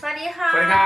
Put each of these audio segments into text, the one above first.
สวัสดีค่ะ สวัสดี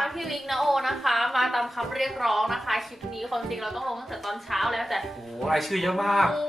ครับพี่วิกนะโอนะคะ มาตามคำเรียกร้องนะคะคลิปนี้ความจริงเราต้องลงตั้งแต่ตอนเช้าแล้วแต่โอ้รายชื่อเยอะมาก โอ้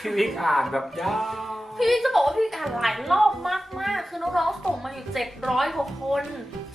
พี่วิกอ่านแบบยาวพี่วิกจะบอกว่าพี่วิกอ่านหลายรอบมากๆคือน้องๆส่งมาอยู่700กว่าคน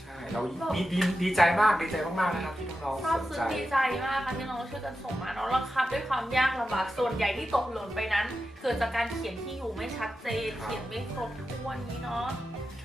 ใช่เราดีดีดีใจมากดีใจมากๆนะครับที่น้องทราบๆสนซึ้งใจดีใจมากค่ะที่น้องช่วยกันส่งมาเนาะแล้วคัดด้วยความยากลำบากส่วนใหญ่ที่ตกหล่นไปนั้น เกิดจากการเขียนที่อยู่ไม่ชัดเจน เขียนไม่ครบถ้วนนี้เนาะมีพ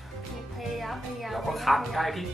ยายามพยายามแล้วก็คัดได้ที่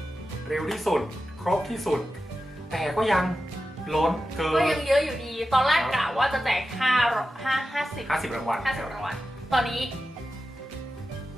เร็วที่สุด ครบที่สุด แต่ก็ยังล้นเกิก็นยังเยอะอยู่ดี ตอนแรกกะว่าจะแจก5 5 50 50รางวัล50รางวัลตอนนี้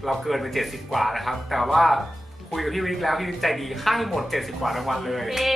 เราเกินไป70กว่านะครับ แต่ว่าคุยกับพี่วิกแล้วพี่วิกใจดีให้หมด 70 กว่ารางวัลเลยเย้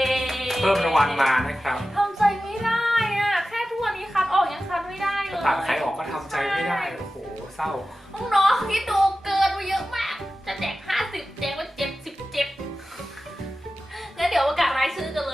เพิ่มรางวัลมานะครับทำใจไม่ได้อะแค่ทุกวันนี้คัดออกยังคัดไม่ได้เลยตัดใครออกก็ทำใจไม่ได้ โอ้โหเศร้าน้องๆที่ดูเกินมาเยอะมาก จะแจก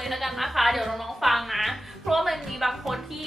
เลยแล้วกันนะคะ เดี๋ยวน้องๆฟังนะ เพราะว่ามันมีบางคนที่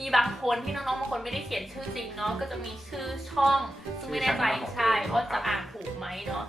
มีบางคนที่น้องๆบางคนไม่ได้เขียนชื่อจริงเนาะก็จะมีชื่อช่องซึ่งไม่แน่ใจชื่อช่องใช่ของตัวเองว่าจะอ่านถูกไหมเนาะ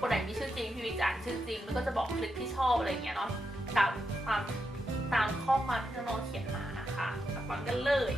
คนไหนมีชื่อจริงพี่วิจารณ์ชื่อจริงแล้วก็จะบอกคลิปที่ชอบอะไรอย่างเงี้ยเนาะตามตามตามข้อความที่น้องๆเขียนมานะคะมาฟังกันเลย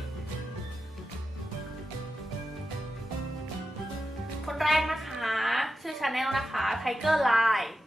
คนแรกนะคะ ชื่อชาแนลนะคะ Tiger Line ชื่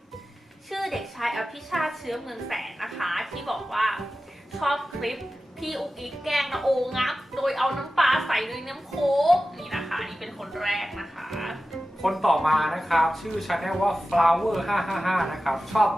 อเด็กชายอภิชาติเชื้อเมืองแสนนะคะ ที่บอกว่าชอบคลิปพี่อุกอีกแกล้งนะโองับ โดยเอาน้ำปลาใส่ในน้ำโค้กนี่นะคะนี่เป็นคนแรกนะคะ คนต่อมานะครับ ชื่อชาแนลว่า flower 555 นะครับ ชอบ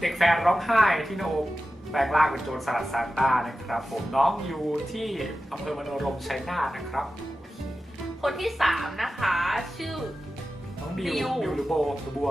เด็กแฟนร้องไห้ที่โนมแปลงร่างเป็นโจรสลัดซานต้านะครับ ผมน้องอยู่ที่อำเภอมโนรมชัยนาทนะครับ คนที่ 3 นะคะ ชื่อน้องบิวบิวบิวหรือโบหรือบัว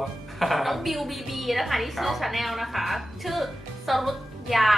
น้องบิวบีบีนะคะที่ชื่อครับชาแนลนะคะ ชื่อสรุตยา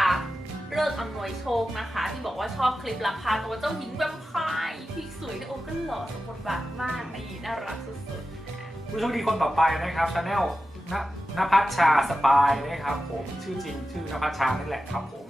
เลิกอำนวยโชคนะคะ ที่บอกว่าชอบคลิปลักพาตัวเจ้าหญิงแวมไพร์พี่สวยนะโอ้ก็หล่อสมบทบาทมากนี่น่ารักสุดๆนะผู้โชคดีคนต่อไปนะครับชาแนลนนภัชชาสปายนะครับผมชื่อจริงชื่อนภัชชานั่นแหละครับผม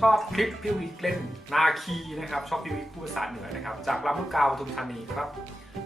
ชอบคลิปพี่วิกเล่นนาคีนะครับ ชอบพี่วิกพูดภาษาเหนือนะครับ จากลำลูกกาปทุมธานีครับ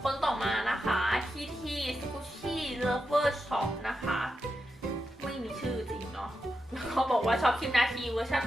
คนต่อมานะคะที่ที่สกุชี่เลเวอร์ช็อปนะคะ ไม่มีชื่อจริงเนาะแล้วเขาบอกว่าชอบคลิปนาคีเวอร์ชัน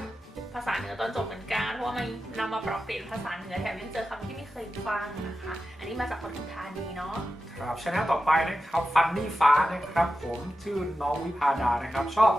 ภาษาเหนือตอนจบเหมือนกันเพราะว่ามันนำมาปรับเปลี่ยนภาษาเหนือแถมยังเจอคำที่ไม่เคยฟังนะคะ อันนี้มาจากปทุมธานีเนาะครับชาแนลต่อไปนะครับฟันนี่ฟ้านะครับผมชื่อน้องวิพาดานะครับ ชอบ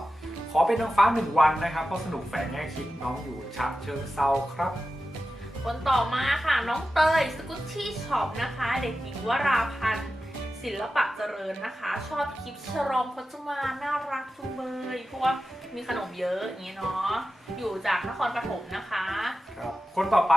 ขอเป็นน้องฟ้าหนึ่งวันนะครับเพราะสนุกแฝงแง่คิดน้องอยู่ฉะเชิงเซาครับคนต่อมาค่ะน้องเตยสกุชชี่ช็อปนะคะ เด็กหญิงวราพันธ์ศิลปะเจริญนะคะ ชอบคลิปฉลองพจมานน่ารักจุงเบยเพราะว่า มีขนมเยอะอย่างเงี้ยเนาะอยู่จากนครปฐมนะคะ ครับคนต่อไป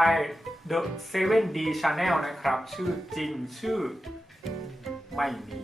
The 7 D Channel นะครับ ชื่อจริงชื่อไม่มี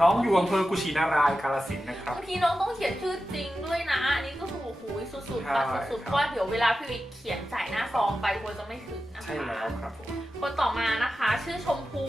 น้องอยู่อำเภอกุชินารายกาลสินธุ์นะครับ บางทีน้องต้องเขียนชื่อจริงด้วยนะ อันนี้ก็คือโอ้โหสุดๆค่ะใช่สุดๆครับ เพราะว่าเดี๋ยวเวลาพี่วิกเขียนจ่ายหน้าซองไปกลัวจะไม่ถึงนะคะ ใช่แล้วครับผม คนต่อมานะคะ ชื่อชมพู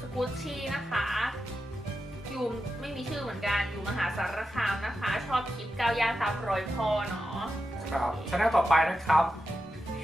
สกุชชี่นะคะ อยู่ไม่มีชื่อเหมือนกันอยู่มหาสารคามนะคะ ชอบคลิปก้าวย่างตามรอยพ่อเนาะครับช anel ต่อไปนะครับ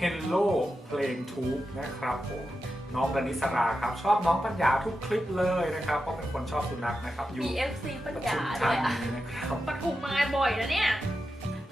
Hello เพลงทูบนะครับผมน้องกนิสราครับ ชอบน้องปัญญาทุกคลิปเลยนะครับเพราะเป็นคนชอบสุนัขนะครับ อยู่มี FC ปัญปญาทุมด้ธาวยอะนีนะครับปทุมมาบ่อยนะเนี่ย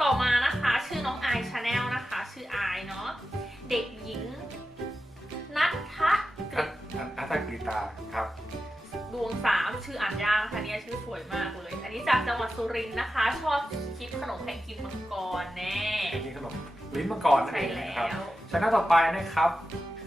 ต่อมานะคะชื่อน้องไอชาแนลนะคะ ชื่อไอเนาะเด็กหญิงนัททะกฤษอัตตากริตาครับ ดวงสามชื่ออ่านยา สุรินทร์นะคะ ชอบคลิปขนมแข่งกินมังกรแน่เป็นกินขนมลิ้นมังกรนั่นใช่เองแล้นะครับวช anel ต่อไปนะครับ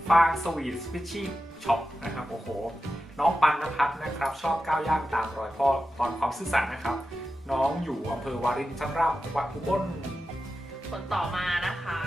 ฟางสวีทสปิชชี่ช็อปนะครับโอ้โห น้องปันนภัทรนะครับ ชอบก้าวย่างตามรอยพ่อตอนความซื่อสัตย์นะครับ น้องอยู่อำเภอวารินชำราบจังหวัดอุบลคนต่อมานะคะ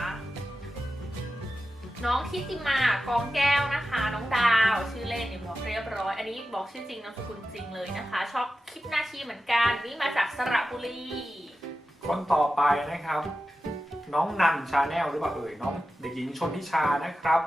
น้องทิติมากองแก้วนะคะ น้องดาวชื่อเล่นเนี่ยบอกเรียบร้อย อันนี้บอกชื่อจริงนามสกุลจริงเลยนะคะ ชอบคลิปหน้าชีเหมือนกันนี่มาจากสระบุรีคนต่อไปนะครับ น้องนันชาแนลหรือเปล่าเอ่ยน้องเด็กหญิงชนทิชานะครับ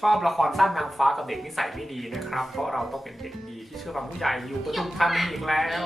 ชอบละครสั้นนางฟ้ากับเด็กนิสัยไม่ดีนะครับ เพราะเราต้องเป็นเด็กดีที่เชื่อฟังผู้ใหญ่อยู่ปทุมธานีอีกแล้ว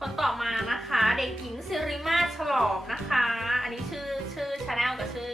คนต่อมานะคะ เด็กหญิงสิริมาฉลองนะคะ อันนี้ชื่อชื่อชาแนลกับชื่อ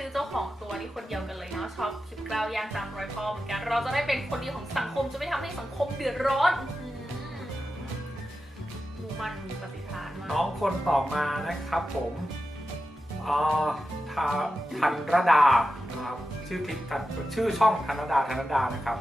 ชื่อเจ้าของตัวนี่คนเดียวกันเลยเนาะชอบคลิปกล้าวย่างตามรอยพ่อเหมือนกัน เราจะได้เป็นคนดีของสังคมจะไม่ทำให้สังคมเดือดร้อนอื้อหือมันมีปฏิทานมากน้องคนต่อมานะครับผมเอ่อทาธันรดานะครับชื่อคลิปทันชื่อช่องธันรดาธันรดานะครับ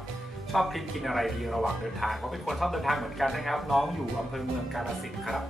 ชอบคลิปกินอะไรดีระหว่างเดินทางเขาเป็นคนชอบเดินทางเหมือนกันนะครับ น้องอยู่อำเภอเมืองกาฬสินธุ์ครับ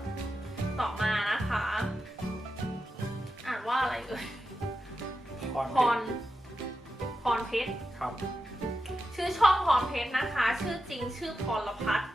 ต่อมา พรพรพรเพชรครับ ชื่อช่องพรเพชรนะคะ ชื่อจริงชื่อพรพัฒน์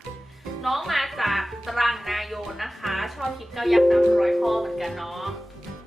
น้องมาจากตรังนายโยนนะคะ ชอบคลิปเก้ายักษ์นำรอยพ่อเหมือนกันเนาะ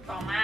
ต่อมา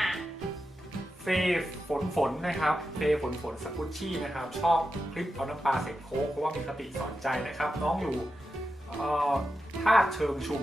เฟย์ฝนฝนนะครับเฟย์ฝนฝนสกุชชี่นะครับ ชอบคลิปเอาน้ำปลาใส่โค้กเพราะว่ามีคติสอนใจนะครับ น้องอยู่เอ่อท่าตุเชิงชุม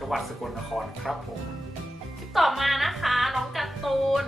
จังหวัดสกลนครครับผมคลิปต่อมานะคะ น้องการ์ตูน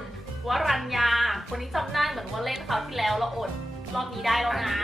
วรัญญา คนนี้จำได้เหมือนว่าเล่นคราวที่แล้วเราอดรอบนี้ได้แล้วนะ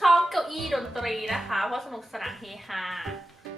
ชอบเก้าอี้ดนตรีนะคะ เพราะสนุกสนานเฮฮา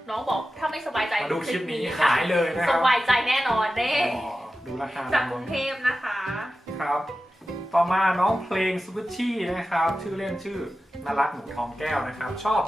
น้องบอกถ้าไม่สบายใจมาดูคลิปนี้ค่ะหายเลยนะคสรับบายใจแน่นอนเด้อ๋อดูราคาจากกรุงเทพนะคะ ครับ ต่อมาน้องเพลงสกุชชี่นะครับ ชื่อเล่นชื่อนรัตน์หนูทองแก้วนะครับ ชอบ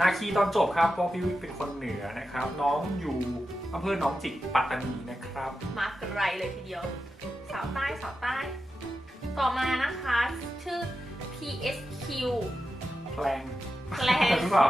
นาคีตอนจบครับเพราะพี่วิทย์เป็นคนเหนือนะครับ น้องอยู่อำเภอหนองจิกปัตตานีนะครับ มาไกลเลยทีเดียว สาวใต้สาวใต้ ต่อมานะคะชื่อ PSQ แพลงแพลงหรือเปล่า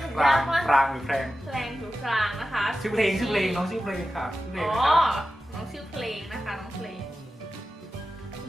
อ่านปรายางกมากปรางหรือแพลงแพลงอยู่กลางนะคะ ชื่อเพลงชื่อเพลงน้องชื่อเพลงค่ะชื่อเพลงอ๋อนะครับน้องชื่อเพลงนะคะน้องเพลง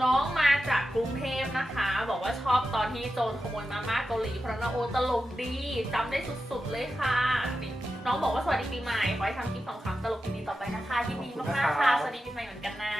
น้องมาจากกรุงเทพนะคะ บอกว่าชอบตอนที่โจรขโมยมาม่าเกาหลีเพราะนาโอตลกดีจำได้สุดๆเลยค่ะนี่น้องบอกว่าสวัสดีปีใหม่ขอให้ทำคลิปสองครั้งตลกดีๆต่อไปนะคะยินดีมากๆค่ะสวัสดีปีใหม่เหมือนกันนะ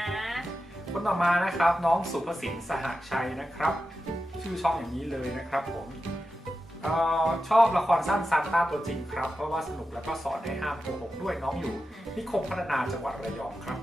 คนต่อมานะครับ น้องสุภสินสหชัยนะครับ ชื่อช่องอย่างนี้เลยนะครับ ผมเอ่อชอบละครสั้นซานต้าตัวจริงครับ เพราะว่าสนุกแล้วก็สอนให้ห้ามโกหกด้วยน้องอยู่นิคมพัฒนาจังหวัดระยองครับ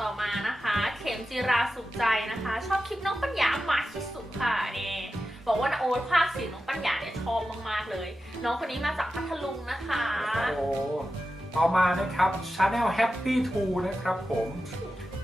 ต่อมานะคะ เข็มจิราสุขใจนะคะ ชอบคลิปน้องปัญญามาที่สุดค่ะนี่บอกว่านาโอภาคเสียงน้องปัญญาเนี่ยชอบมากๆเลย น้องคนนี้มาจากพัทลุงนะคะ โอ้โหต่อมานะครับ Channel Happy to นะครับผม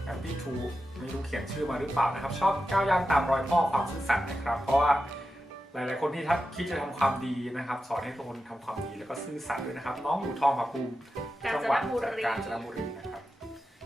Happy to ไม่รู้เขียนชื่อมาหรือเปล่านะครับ ชอบก้าวย่างตามรอยพ่อความซื่อสัตย์นะครับ เพราะว่าหลาย ๆ คนที่ทักคิดจะทำความดีนะครับ สอนให้ทุกคนทำความดีแล้วก็ซื่อสัตย์ด้วยนะครับ น้องอยู่ทองผาภูมิกาญจัจหวัดนบุรีกาญจนบุรีนะ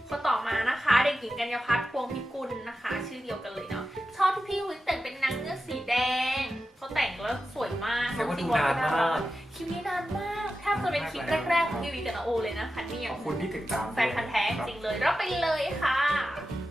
ครับคนต่อมานะคะเด็กหญิงกัญญาพัฒน์พวงพิกุลนะคะ ชื่อเดียวกันเลยเนาะชอบที่พี่วิทย์แต่งเป็นนางเงือกสีแดงเขาแต่งแล้วสวยมากแสดงว่าองดูซีวนานก็มากคลิปนี้นานมากแทบจะเป็นคลิปแรกๆของพี่วิทย์กับนาโอเลยนะคะนี่ขยังอบคุณที่ติดตามแฟนพันธ์แท้จริงเลยรับไปเลยค่ะ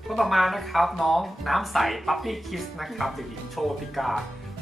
คนต่อมานะครับน้องน้ำใสปั๊ปปี้คิสนะครับเด็กหญิงโชติกา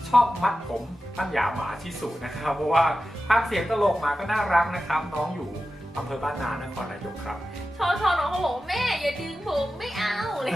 ชอบมัดผมตั้นหยาหมาชิสุนะครับ เพราะว่าภาคเสียงตลกมาก็น่ารักนะครับ น้องอยู่ อำเภอบ้านนานครนายกครับชอบชอบน้องเขาบอกว่าแม่อย่าดึงผมไม่เอาเลย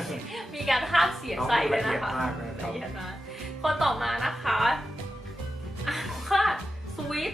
มีการพากย์เสียงน้องใส่ดูเลละยเอียนะดคะมากเลยนะคละรับเอียดนะคนต่อมานะคะอ้าวค่ะสวิต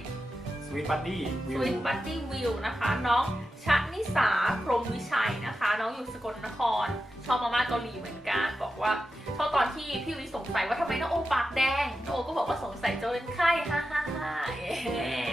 สวีทบัดดี้วิสววิตบัตตี้วิวนะคะ น้องชะนิสาพรหมวิชัยนะคะ น้องอยู่สกลนคร ชอบมาม่าเกาหลีเหมือนกัน บอกว่าชอบตอนที่พี่วิสงสัยว่าทำไมน้องโอปากแดงน้องโอก็บอกว่าสงสัยจะเป็นไข้ฮ่าฮ่าฮ่าเอ๊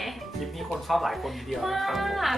ะคลิปนี้คนชอบหลายคนทีเดียวมนะครับผมาก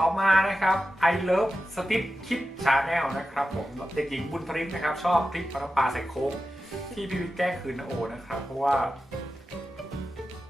ต่อมานะครับ I love Steve Kid Channel นะครับผมเด็กหญิงบุญทริปนะครับ ชอบคลิปปลาปลาใส่โค้กที่พี่วิทย์แกล้งคืนนโอนะครับ เพราะว่า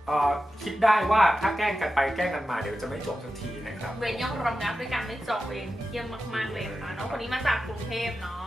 เอ่อคิดได้ว่าถ้าแกล้งกันไปแกล้งกันมาเดี๋ยวจะไม่จบสักทีนะครับเว้นย่องรำงับด้วยการไม่จองเวรเยี่ยมมากๆเลยค่ะน้องคนนี้มาจากกรุงเทพเนาะ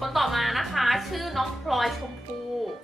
คนต่อมานะคะ ชื่อน้องพลอยชมพู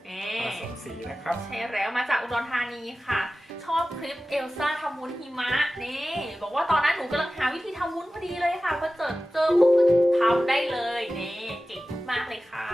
เอ๊ผสมสีนะครับใช่แล้วมาจากอุดรธานีค่ะ ชอบคลิปเอลซ่าทำวุ้นหิมะนี่ บอกว่าตอนนั้นหนูกำลังหาวิธีทำวุ้นพอดีเลยค่ะพอเจอเจอปุ๊บก็ทำได้เลยนี่เก่งมากเลยค่ะ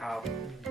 ครับ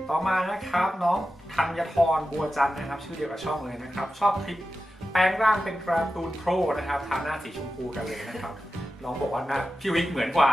ต่อมานะครับน้องธัญทรบัวจันทร์นะครับ ชื่อเดียวกับช่องเลยนะครับ ชอบคลิปแปลงร่างเป็นการ์ตูนโปรนะครับทาหน้าสีชมพูกันเลยนะครับ น้องบอกว่าหน้าพี่วิกเหมือนกว่า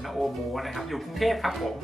นะโอโมนะครับ อยู่กรุงเทพครับผม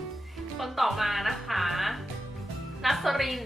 คนต่อมานะคะนัสริน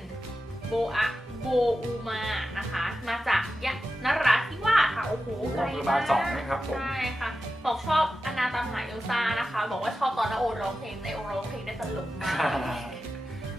โบอะ โบอูมานะคะ มาจากยะนราธิวาสค่ะโอ้โหไกลโรงพยามาบาลกสองนะครับผมใช่ค่ะบอกชอบอนาตามหาเอลซ่านะคะ บอกว่าชอบตอนนาโอร้องเพลงในโอร้องเพลงได้ตลกมาก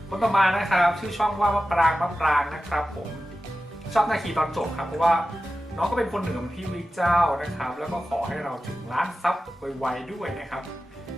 คนต่อมานะครับ ชื่อช่องว่ามะปรางมะปรางนะครับ ผมชอบนาคีตอนจบครับเพราะว่าน้องก็เป็นคนเหนือเหมือนพี่วิกเจ้านะครับ แล้วก็ขอให้เราถึงล้านซับไวๆด้วยนะครับ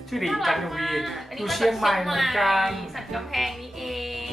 ชื่อดีจันทวีอันอนี้ยู่มาเชียงใหม่เหมือนกันสันกำแพงนี่เอง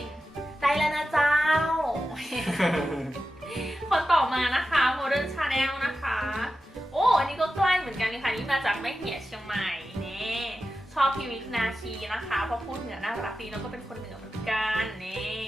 ได้แล้วนะเจ้า คนต่อมานะคะโม Modern Channel นะคะ โอ้อันนี้ก็ใกล้เหมือนกันนี่ค่ะนี่มาจากแม่เหี่ยเชียงใหม่นี่ชอบพิวิกนาชีนะคะเพราะพูดเหนือน่ารักดีแล้วก็เป็นคนเหนือเหมือนกันนี่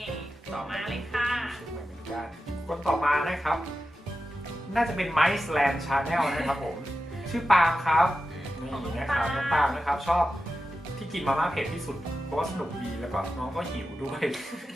ต่อมาเลยค่ะเชียงใหม่เหมือนกันคนต่อมานะครับ น่าจะเป็นไมซ์แลนด์ชาแนลนะครับผม ชื่อปาล์มครับนี่นะครับน้องปาล์มนะครับ ชอบ ที่กินมาม่าเผ็ดที่สุด เพราะว่าสนุกดีแล้วก็น้องก็หิวด้วย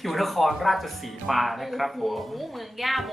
หิวนครราชสีมานะครับผมโอ้โหเมืองย่าโม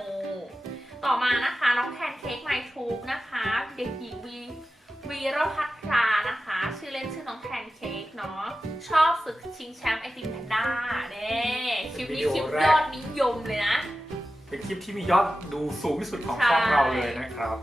ต่อมานะคะน้องแพนเค้กไมทูบนะคะเด็กหญิงวีวีรพัทรานะคะ ชื่อเล่นชื่อน้องแพนเค้กเนาะชอบศึกชิงแชมป์ไอติมแพนด้าเด้คลิปนี้คลิปยอดนิยมเลยนะ เป็นคลิปที่มียอดดูสูงที่สุดของช่องเราเลยนะครับ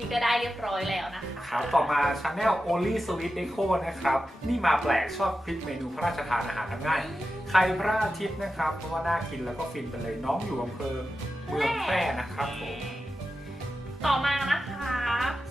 นี่ก็ได้เรียบร้อยแล้วนะคะครับต่อมาชาแนล Only Sweet Deco นะครับ นี่มาแปลกชอบคลิปเมนูพระราชทานอาหารทำง่ายไข่พระอาทิตย์นะครับเพราะว่าน่ากินแล้วก็ฟินไปเลยน้องอยู่อำเภอเมืองแพร่นะครับผมต่อมานะคะ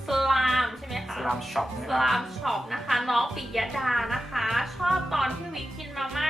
สลามใช่ไหมคะสลามช็อปนะสครับลามช็อปนะคะ น้องปิยดานะคะ ชอบตอนพี่วิกกินมาม่า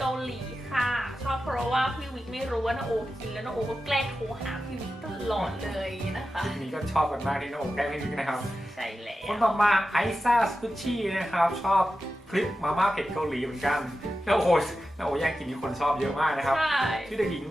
เกาหลีค่ะ ชอบเพราะว่าพี่วิกไม่รู้ว่านาโอกินแล้วนาโอก็แกล้งโทรหาพี่วิกตลอดเลยนะคะคลิปนี้ก็ชอบกันมากที่น้องโอแก้ไม่มิกนะครับ ใช่แล้คนวต่อมาไอซ่าสกุชชี่นะครับ ชอบคลิปมาม่าเผ็ดเกาหลีเหมือนกันแล้วโอ้โหน้าโอแย่งกินนี่คนชอบเยอะมากนะครับใช่ชื่อเด็กหญิง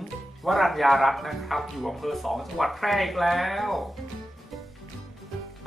วรัญญารัตน์นะครับ อยู่อำเภอสองจังหวัดแพร่อีกแล้ว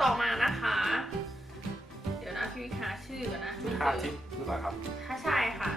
ต่อมานะคะ เดี๋ยวนะพี่วิกหาชื่อกันนะจุธาทิพย์หรือเปล่าครับถ้าใช่ค่ะ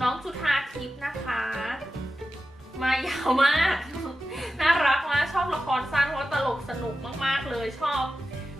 น้องจุธาทิพย์นะคะ มายาวมาก น่ารักมากชอบละครสั้นเพราะว่าตลกสนุกมากๆเลยชอบ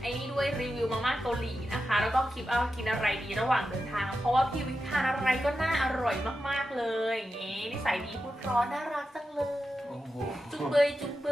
ไอ้นี่ด้วยรีวิวมาม่าเกาหลีนะคะ แล้วก็คลิปเอากินอะไรดีระหว่างเดินทาง เพราะว่าพี่วิกทานอะไรก็น่าอร่อยมากๆเลยอย่างงี้นิสัยดีพูดเพราะน่ารักจังเลยโอ้โหจุงเบยจุงเบ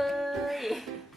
ย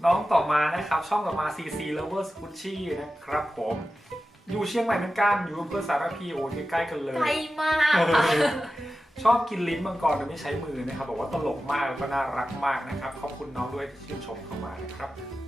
น้องต่อมานะครับ ช่องต่อมา CC Lovers Gucci นะครับผม อยู่เชียงใหม่เหมือนกันอยู่อำเภอสารพีโอ้ยใกล้ๆกันเลย ไกลมากค่ะชอบกินลิ้นมังกรโดยไม่ใช้มือนะครับ บอกว่าตลกมากแล้วก็น่ารักมากนะครับ ขอบคุณน้องด้วยที่ชื่นชมเข้ามานะครับหนู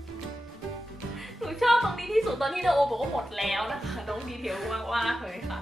ชอบตรงนี้ที่สุดตอนที่เดโอบอกว่าหมดแล้วนะคะน้องดีเทลมากว่าเลยค่ะ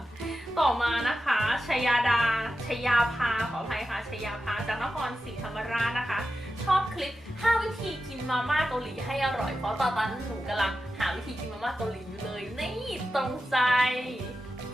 ต่อมานะคะชยาดาชยาภาขออภัยค่ะชยาภาจากนครศรีธรรมราชนะคะ ชอบคลิป 5 วิธีกินมาม่าเกาหลีให้อร่อย เพราะตอนนั้นหนูกำลังหาวิธีกินมาม่าเกาหลีอยู่เลยนี่ตรงใจ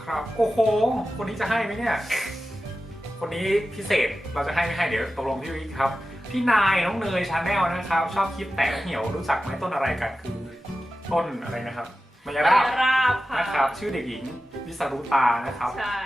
ครับโอ้โห คนนี้จะให้ไหมเนี่ย คนนี้พิเศษเราจะให้ไม่ให้เดี๋ยวตกลงที่วิครับ พี่นายน้องเนยชาแนลนะครับ ชอบคลิปแตกเหี่ยวรู้จักไหมต้นอะไรกันคือ ต้นอะไรนะครับมายาราบราบค่ะนะครับ ชื่อเด็กหญิงวิสรุตานะครับใช่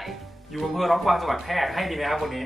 อยู่อำเภอร้องกวางจังหวัดแพร่ให้ดีไหมครับคนนี้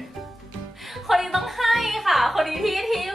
คนนี้ต้องให้ค่ะ คนนี้ที่ที่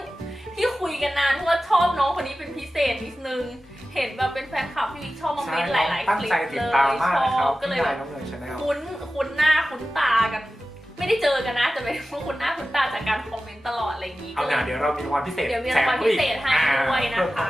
ที่คุยกันนานเพราะว่าชอบน้องคนนี้เป็นพิเศษนิดนึง เห็นแบบเป็นแฟนคลับพี่วิกชอบมาใช่เมนต์หน้องลายๆตั้งคลิปใจติดตามมากชนะคอรับบก็พี่เลยแบนายบน้องเนยชาแนลคุ้นคุ้นหน้าคุ้นตากันไม่ได้เจอกันนะแต่เป็นพวกคุ้นหน้าคุ้นตาจากการคอมเมนต์ตลอดอะไรอย่างนี้เอาก็เลงานยเดี๋ยวเรามีรางวัลพิเศษเดี๋ยวมีรางวัลพิเศษให้แถมด้วยนะคะ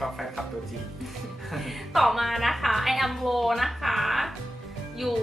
เพิ่มเข้ามาอีกนะครับก็แฟนคลับตัวจริง ต่อมานะคะ I am Wo นะคะ อยู่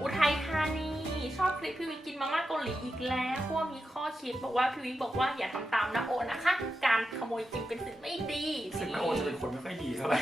อุทัยธานีชอบคลิปพี่วิกกินมาม่าเกาหลีอีกแล้วเพราะว่ามีข้อคิดบอกว่าพี่วิกบอกว่าอย่าทำตามนะโอนะคะ การขโมยกินเป็นสิ่งไม่ดีสึกนาโอจะเป็นคนไม่ค่อยดีเท่าไหร่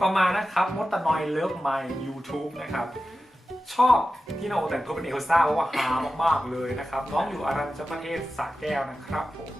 ต่อมานะครับมดตะนอยเลิฟไม YouTube นะครับ ชอบที่นาโอแต่งตัวเป็นเอลซ่าเพราะว่าฮามากๆเลยนะครับ น้องอยู่อารัญญประเทศสระแก้วนะครับผม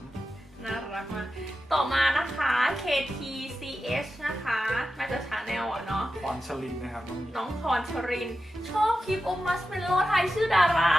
น่ารักมาก ต่อมานะคะ KTCH นะคะน่าจะชาแนลอะเนาะ พรชลินนะครับน้องนี้น้องพรชริน ชอบคลิปโอมัสเมโลไทยชื่อดารา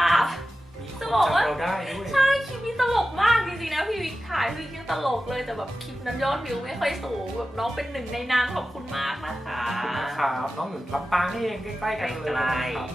มีคนจะบอกว่าจำเราได้ด้วยใช่คลิปนี้ตลกมากจริงๆนะพี่วิกถ่ายพี่วิกยังตลกเลยแต่แบบคลิปนั้นยอดวิวไม่ค่อยสูงแบบน้องเป็นหนึ่งในนั้นขอบคุณมากนะคะขอบคุณนะครับน้องอยู่ลำปางนี่เองใกล้ๆกันเลยใกล้นะครับ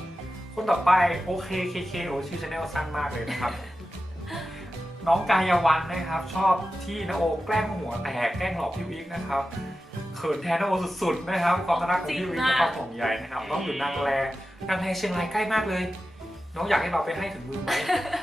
คนต่อไปโอเคเคเคโอชื่อชาแนลสั้นมากเลยนะครับ น้องกายวันนะครับ ชอบที่นาโอแกล้งหัวแตกแกล้งหลอกพี่วิกนะครับเขินแทนนาโอสุดๆนะครับความน่ารักของพี่วิกและความห่วงใยนะครับน้องอยู่นางแลนางแลเชียงรายใกล้มากเลย น้องอยากให้เราไปให้ถึงมือไหม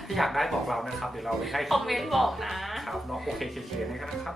ถ้าอยากได้บอกเรานะครับเดี๋ยวเราไปให้คอมเมนต์บอกนะครับน้องโอเคเคเคนะครับ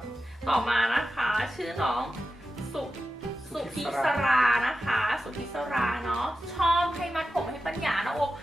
ต่อมานะคะ ชื่อน้องสุสุพิสรานะคะ สุพิสราเนาะชอบให้มัดผมให้ปัญญานะโอภาสสนุกมากๆเลย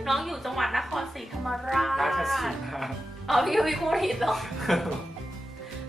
นี่น้องอยู่จังหวัดนครศรีธรรมราชราชสีมาอ๋อพี่วิพูดผิดเหรอ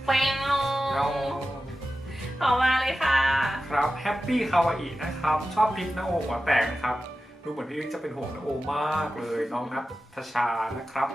แปงเอาต่อมาเลยค่ะ ครับแฮปปี้คาวาอินะครับ ชอบคลิปนาโอหัวแตกนะครับ ดูเหมือนพี่วิกจะเป็นห่วงนะโอมากเลย น้องนัทชานะครับ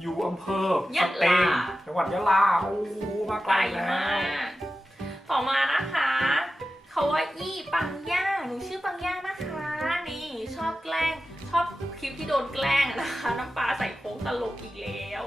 อยู่อำเภอยะสเตงลาจังหวัดยะลา โอ้โหมาไกไกลลแล้วมาก ลิปที่โดนแกล้งนะคะ น้ำปลาใส่โค้งตลกอีกแล้ว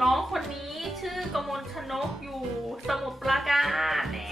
น้องคนนี้ชื่อกมลชนกอยู่สมุทรปราการแน่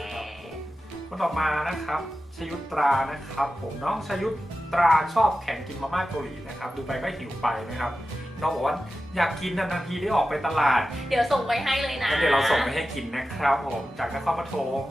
คนต่อมานะครับชยุตรานะครับ ผมน้องชยุตราชอบแข่งกินมาม่าเกาหลีนะครับ ดูไปก็หิวไปนะครับน้องบอกว่าอยากกินนานๆทีได้ออกไปตลาด เดี๋ยวส่งไปให้เลยนะแล้วเดี๋ยวเราส่งไปให้กินนะครับผมจากนครปฐม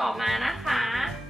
ต่อมานะคะธนภ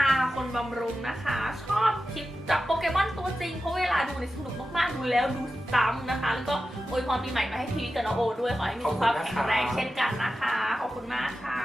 าคนบำรุงนะคะ ชอบคลิปจับโปเกมอนตัวจริง เพราะเวลาดูในยสนุกมากๆ ดูแล้วดูซ้ำนะคะ แล้วก็อวยพรปีใหม่มาให้พีวิทกับน้องโอด้วย ขอให้มีสุขภาพแข็งแรงเช่นกันนะคะ ขอบคุณมากค่ะ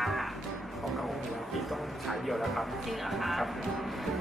ของน้องแล้วพี่ต้องฉายเดียวแล้วครับ จริงเหรอคะครับ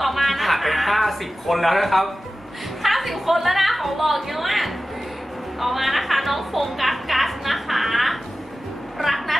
ต่อมานะผ่านไปคะ50 คนแล้วนะครับ 50 คนแล้วนะขอบอกเยอะมากต่อมานะคะ น้องโฟกัสกัสนะคะรักนะ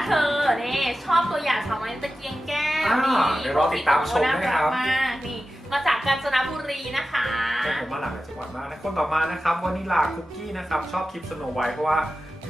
เธอนี่ชอบตัวอย่างสาวน้อยตะเกียงแก้วอ่านี่เดี๋ยวรอติดตามชมนะครับ น่ารักมากนี่มาจากกาญจนบุรีนะคะแต่ผมมาหลากหลายจังหวัดมากนะคนต่อมานะครับวานิลาคุกกี้นะครับชอบคลิปสโนไวท์เพราะว่า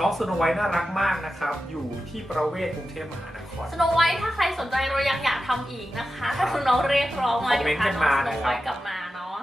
น้องสโนไวท์น่ารักมากนะครับอยู่ที่ประเวศกรุงเทพมหานคร สโนไวท์ถ้าใครสนใจเรายังอยากทำอีกนะคะ ถ้าคุณน้องเรียกร้องมาคอมเดี๋เมยนวต์พากันน้มาองสโนนะคไวรับท์กลับมาเนาะ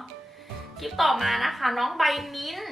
คลิปต่อมานะคะ น้องใบมิ้นท์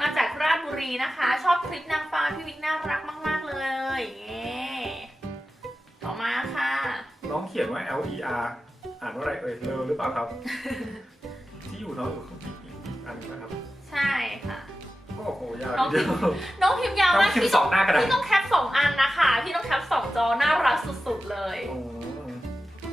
มาจากราชบุรีนะคะ ชอบคลิปนางฟ้าพี่วิกน่ารักมากๆเลยเย้ต่อมาค่ะ น้องเขียนว่า L E R อ่านว่าอะไรเอ่ยเลอหรือเปล่าครับ ที่อยู่น้องอยู่ข้างอีกอีกอันนึงนะครับ ใช่ค่ะ โอ้โหยาวน้อง เดียว น้องพิมพ์ยาวน้องมากพิมพ์พี่สต้อองงหน้ากระดาษพี่ต้องแคปสองอันนะคะ พี่ต้องแคปสองจอน่ารักสุดๆเลย โอ้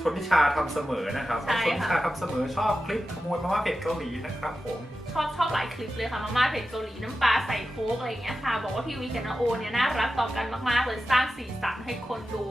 ชนทิชาทำเสมอนะครับ ใช่ชนทิค่ะชาทำเสมอชอบคลิปขโมยมาม่าเผ็ดเกาหลีนะครับผมช อบชอบหลายคลิปเลยค่ะมาม่าเผ็ดเกาหลีน้ำปลาใส่โค้กอะไรอย่างเงี้ยค่ะ บอกว่าพี่วิกกับนาโอเนี่ยน่ารักต่อกันมากๆเลยสร้างสีสันให้คนดู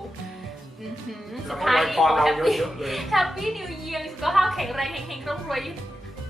อื้อหือสุแล้ดวก็ท้ายไว้นี้พขรอเราแฮปปี้เยอะๆเลยแฮปปี้นิวเยียร์สุขภาพแข็งแรงเฮงๆร่ำรวย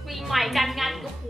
ปีใหม่การงานโอ้โห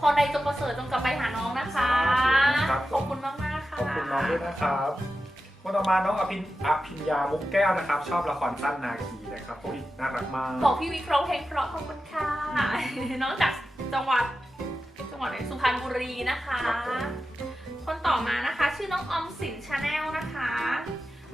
พอใดจงประเสริฐจงกลับไปหาน้องนะคะครับขอบคุณมากๆค่ะ ขอบคุณน้องด้วยนะครับ คนต่อมาน้องอภินอภิญญามุกแก้วนะครับ ชอบละครสั้นนาคีนะครับโอ้ยน่ารักมากบอกพี่วิเคราะห์เพลงเพราะขอบคุณค่ะน้องจากจังหวัดจังหวัดไหนสุพรรณบุรีนะคะครับผมคนต่อมานะคะ ชื่อน้องออมสินชาแนลนะคะ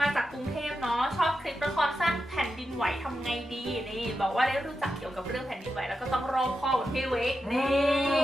มาจากกรุงเทพเนาะชอบคลิปละครสั้นแผ่นดินไหวทำไงดีนี่บอกว่าได้รู้จักเกี่ยวกับเรื่องแผ่นดินไหวแล้วก็ต้องรอบคอบเหมือนพี่เวกอืนี่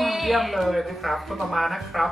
มเยี่ยมเลยนะครับ คนต่อมานะครับ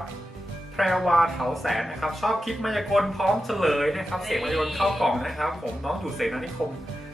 แพรวาเถาแสนนะครับ ชอบคลิปมายากลพร้อมเฉลยนะครับ เสียงมายากลเข้ากล่องนะครับ ผมน้องอยู่เสนานิคม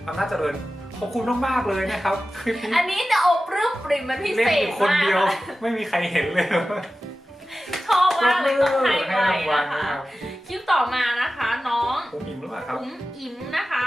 อำนาจเจริญขอบคุณมากๆเลยนะครับคลิปนี้อันนี้จะอบปลื้มปริ่มมันพิเล่นเศอษยู่คนมากเดียวไม่มีใครเห็นเลยชอบมากเลยต้องให้ให้ไว้รางวัลนะนะคะครับคลิปต่อมานะคะ น้อง ผมอิมหรือเปล่าครับ อุ๋มอิ๋มนะคะ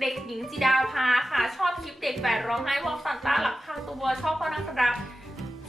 เด็กหญิงจิดาภาค่ะ ชอบคลิปเด็กแฝดร้องไห้เพราะซันต้าหลักพาตัวชอบเพราะนักแสดง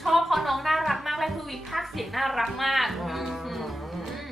ชอบเพราะน้องน่ารักมากและคือวิพากษ์เสียงน่ารักมากอืมอืมอืม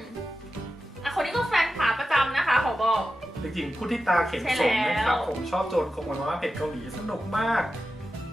อะคนนี้ก็แฟนขาประจำนะคะขอบอก จริงๆผู้ที่ตาเข็มใช่สมนะครับแล้วผมชอบโจรขโมยมาม่าเผ็ดเกาหลีสนุกมาก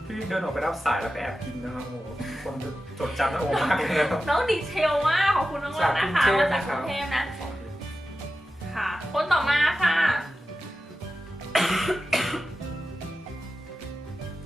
พี่เดินออกไปรับสายแล้วไปแอบกินนะครับโอ้โหคนจะจดจำนะโอมากเลยนะครับ น้องดีเทลมากขอบคุณน้องๆนะคะจากกรุงเทพมาจากกรุงเทพนะ ค่ะ คนต่อมาค่ะ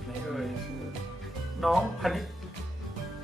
ไหนเอ่ยชื่อน้องพนิ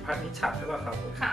ชพนิชัดหรือเปล่าครับผม ค่ะ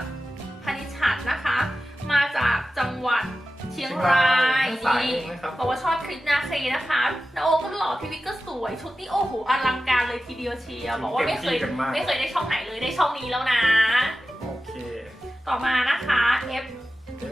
พนิชัดนะคะ มาจากจังหวัดเชียงรายสายเองนะครับ บอกว่าชอบคลิปนาคีนะคะนาโอก็หล่อพี่วิกก็สวย ชุดนี้โอ้โหอลังการเลยทีเดียวเชียร์บอกว่าไม่เคยต็ที่กันมากไม่เคยได้ช่องไหนเลยได้ช่องนี้แล้วนะ โอเค ต่อมานะคะ F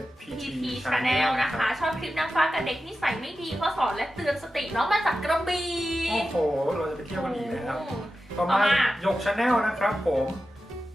FPT PT Channel นะคะ ชอบคลิปนางฟ้ากับเด็กนิสัยไม่ดีเพราะสอนและเตือนสติน้องมาจากกระบี่โอ้โห เราจะไปเที่ยวกันอีกนะครับโอ้ต่อต่อมามาหยกชาแนลนะครับผม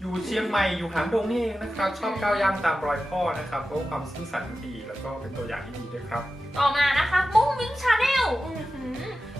อยู่เชียงใหม่อยู่หางดงนี่เองนะครับ ชอบก้าวย่างตามรอยพ่อนะครับเพราะความซื่อสัตย์ดีแล้วก็เป็นตัวอย่างที่ดีด้วยครับ ต่อมานะคะมุ้งมิ้งชาแนล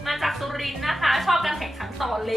มาจากสุรินทร์นะคะ ชอบการแข่งขันต่อเล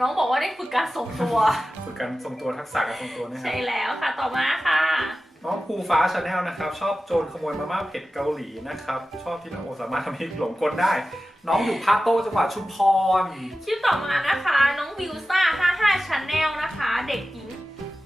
น้องบอกว่าได้ฝึกการส่งตัว ฝึกการทรงตัวทักษะการทรงตัวนะครัใช่บแล้วค่ะต่อมาค่ะน้องภูฟ้าชาแนลนะครับ ชอบโจรขโมยมาม่าเผ็ดเกาหลีนะครับ ชอบที่น้องโอสามารถทำให้หลงกลได้ น้องอยู่พาโต้จังหวัดชุมพรคลิปต่อมานะคะ น้องวิวซ่า55 Channel นะคะ เด็กหญิง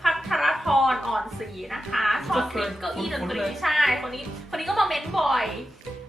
พัทรพรอ่อนศรีนะคะชอบคลิปเก้าอี้ดนตรีใช่คนนี้คนนี้ก็มาเม้นบ่อย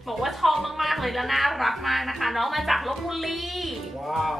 บอกว่าชอบมากๆเลยแล้วน่ารักมากนะคะ น้องมาจากลบบุรีว้าว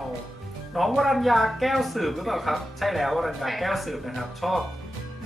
น้องวรัญญาแก้วสืบหรือเปล่าครับ ใช่แล้ววรัญญาแก้วสืบนะครับ ชอบ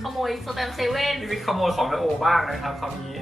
ขโมยสแตมเซเว่นพี่วิทย์ขโมยของนาโอบ้างนะครับคราวนี้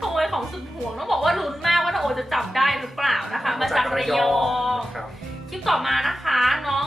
ขโมยของสุดห่วงต้องบอกว่าลุ้นมากว่านาโอจะจับได้หรือเปล่านะคะ มาจากระยองนะครับคลิปต่อมานะคะ น้อง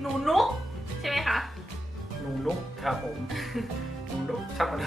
หนูนุกใช่ไหมคะห นูนุกครับผมหนูนุกช่างมัน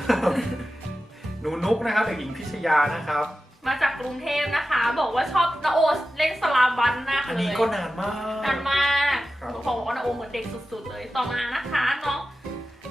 หนูนุกนะครับเด็กหญิงพิชยานะครับ มาจากกรุงเทพนะคะ บอกว่าชอบนาโอเล่นสลาบันมากอันเลนี้ยก็นานมากนานมากครับหนูบอกว่านาโอเหมือนเด็กสุด ๆ เลยต่อมานะคะน้อง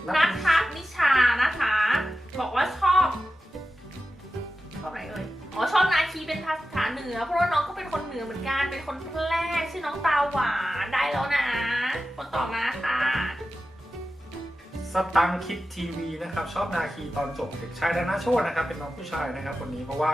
นันัททพัฒนิชานะคะ บอกว่าชอบชอบอะไรเอ่ยอ๋อชอบนาคีเป็นภาษาเหนือ เพราะว่าน้องก็เป็นคนเหนือเหมือนกันเป็นคนแพร่ชื่อน้องตาหวานได้แล้วนะ คนต่อมาค่ะ สตังคิดทีวีนะครับชอบนาคีตอนจบเด็กชายดานาโชตนะครับเป็นน้องผู้ชายนะครับคนนี้เพราะว่า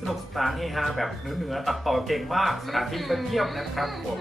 สนุกสนานเฮฮาแบบเนื้อๆตัดต่อเก่งมากสถานที่ก็เยี่ยมนะครับผม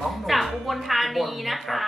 น้องหนูจากอุบลธานีนะคะ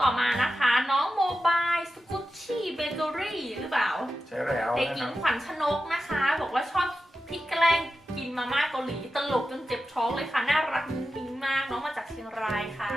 ต่อมานะคะน้องโมบายสกุชชี่เบเกอรี่หรือเปล่า ใช่แล้วเด็กนะหคญิรังบขวัญชนกนะคะ บอกว่าชอบพริกแกล้งกินมาม่าเกาหลีตลกจนเจ็บท้องเลยค่ะ น่ารักมุ้งมิ้งมากน้องมาจากเชียงรายค่ะ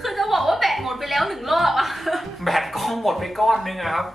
คือจะบอกว่าแบตหมดไปแล้วหนึ่งรอบอะ แบตกล้องหมดไปก้อนนึงอะครับ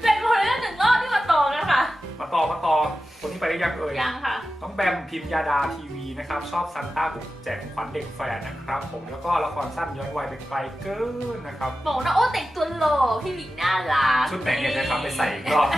แบตหมดไปแล้วหนึ่งรอบที่มาต่อกันค่ะ มาต่อมาต่อคนที่ไปได้ยังเอ่ย ยังค่ะน้องแบมพิมยาดาทีวีนะครับ ชอบซันต้าบุกแจกของขวัญเด็กแฟนนะครับ ผมแล้วก็ละครสั้นย้อนวัยไปไกลเกินนะครับ บอกนะโอ้แต่งตัวหล่อพี่วิกน่ารักชุดแต่งเนี่ยจะทำไปใส่อีกรอบ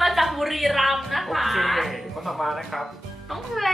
มาจากบุรีรัมย์นะโอคะ เคคนต่อมานะครับ น้องแพร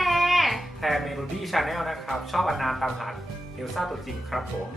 แพรเมโลดี้ชาแนลนะครับ ชอบอนาตามหาเอลซ่าตัวจริงครับผม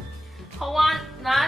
เพราะว่านะ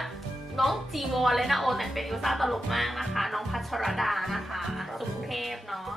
น้องจีวอนและนะโอแต่งเป็นเอลซ่าตลกมากนะคะ น้องพัชรดานะคะสุกรุงเทพเนาะ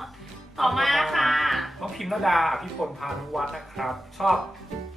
ต่อมาค่ะ น้องพิมพ์นดาอภิพลพานุวัฒน์นะครับ ชอบ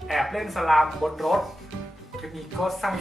แอบเล่นสลามบนรถคลิปนี้ก็สั้น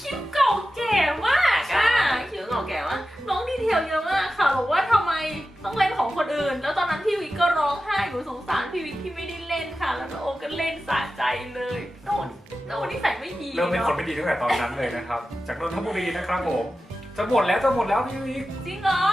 คลิปเก่าแก่มากอะคลิปเก่าแก่มากน้องดีเทลเยอะมากค่ะบอกว่าทำไมต้องเล่นของคนอื่น แล้วตอนนั้นพี่วิกก็ร้องไห้หนูสงสารพี่วิกที่ไม่ได้เล่นค่ะ แล้วน้องโอก็เล่นสะใจเลยโน่ นโน่นนิสัยไม่ดีๆเริ่มเป็นคนเนาะไม่ดีตั้งแต่ตอนนั้นเลยนะครับ จากนนทบุรีนะครับผมจะหมดแล้วจะหมดแล้วพี่วิกจริงเหรอ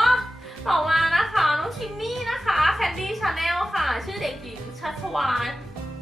ต่อมานะคะน้องคิมมี่นะคะแคนดี้ชาแนลค่ะ ชื่อเด็กหญิงชัชวาน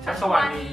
ชัชวานี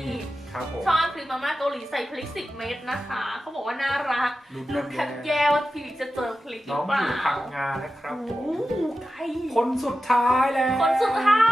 ครับผมชอบคลิปมาม่าเกาหลีใส่พริกสิบเม็ดนะคะ เขาบอกว่าน่ารักลุ้นลุ้นแทกันบแย่แย่ว่าพี่วิกจะเจอพริกหน้รือองเปอล่ายู่พังงานนะครับผโอ้มโหไกลคนสุดท้ายแล้ว คนสุดท้า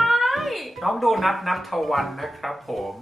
ย น้องโดนัทนัททวันนะครับผม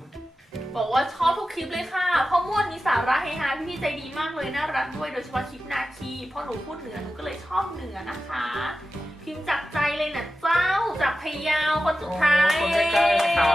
บอกว่าชอบทุกคลิปเลยค่ะเพราะม่วนมีสาระเฮฮาพี่ใจดีมากเลยน่ารักด้วยโดยเฉพาะคลิปนาคีเพราะหนูพูดเหนือหนูก็เลยชอบเหนือนะคะ พิมพ์จากใจเลยนะเจ้าจากพะเยาวคนสุดท้าย โอ้คนใกล้ๆนะครั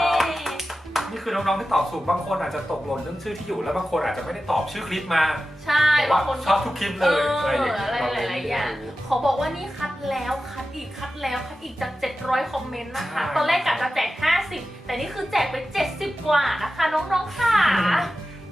บ นี่คือน้องๆที่ตอบถูกบางคนอาจจะตกหล่นเรื่องชื่อที่อยู่แล้วบางคนอาจจะไม่ได้ตอบชื่อคลิปมาใช่แต่บาว่างคนชอบทุกคลิปเลยเอออะไรอย่างเงี้ยอะไรหลายๆอย่างขอบอกว่านี่คัดแล้วคัดอีกคัดแล้วคัดอีกจาก 700 คอมเมนต์นะคะ ตอนแรกกะจะแจก 50 แต่นี่คือแจกไป 70 กว่านะคะน้องๆค่ะ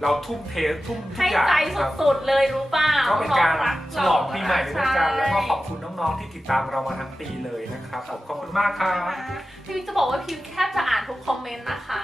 เราทุ่มเททุ่มทุให้กอย่างใจครับ สุดๆเลยรู้เปล่าก็เป็นการน้องฉลองปีใหม่ไปด้วยกันใช่แล้วก็ขอบคุณน้องๆที่ติดตามเรามาทั้งปีเลยนะครับขอบขอบคุณมากครับ พี่วิกจะบอกว่าพิมพ์แคบจะอ่านทุกคอมเมนต์นะคะ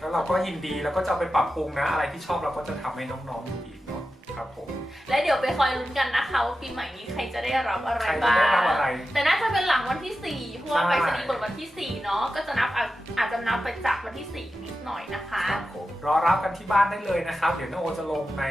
แล้วเราก็ยินดีแล้วก็จะเอาไปปรับปรุงนะ อะไรที่ชอบเราก็จะทำให้น้องๆดูอีกเนาะ ครับผม และเดี๋ยวไปคอยลุ้นกันนะคะว่าปีใหม่นี้ใครจะได้รับอะไรใครจะบ้าได้รับงอะไร แต่น่าจะเป็นหลังวันที่ 4 เพราะว่าใช่ ไปสนีย์เปิดวันที่ 4 เนาะ ก็จะนับอาจอาจจะนับไปจากวันที่ 4 นิดหน่อยนะคะ ครับผมรอรับกันที่บ้านได้เลยนะครับ เดี๋ยวน้าโอจะลงใน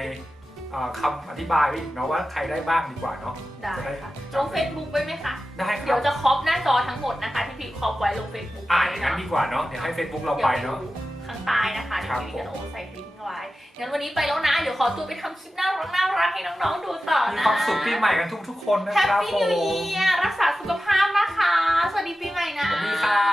เอ่อคำอธิบายไว้อีกเนาะว่าใครได้บ้างดีกว่าเนาะ ได้จะได้ค่ะ ลง Facebook ไว้ไหมคะ ได้คเดี๋รัยวบจะครอบหน้าจอทั้งหมดนะคะ ที่พิมพ์ครอบไว้ลง Facebook อ่าอย่างนั้นดีกว่าเนาะเดี๋ยวให้ Facebook เราไปเนาะดี๋ยวดูข้างใต้นะคะเดี๋ยวครับพิมพ์กันโอใส่ลิงก์ไว้ งั้นวันนี้ไปแล้วนะ เดี๋ยวขอตัวไปทำคลิปน่ารักน่ารักให้น้องๆดูต่อนะมีความสุขปีใหม่กันทุกทุกคนนะครับแฮปปี้นิวมเยียร์รักษาสุขภาพนะคะ สวัสดีปีใหม่นะ สวัสดีครั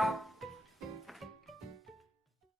บ